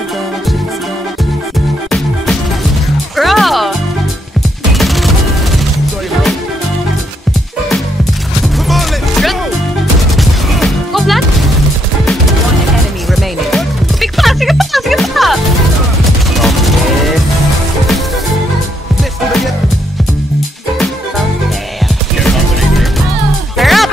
another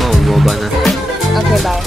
Oh, boba na. Okay, bye.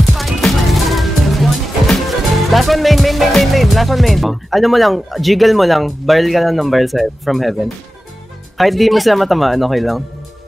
Last one main, main, main, main, main. Last one main. Oh. Ano mo lang, jiggle mo lang. Barrel ka lang ng barrel sa, from heaven. Kahit di mo sila matamaan, okay lang.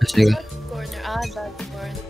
Sige. Corner. Ah, that corner.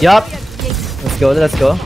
Yup! Let's go, let's go.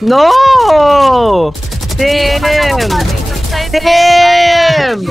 No! Damn! Damn!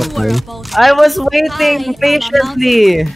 I was waiting patiently.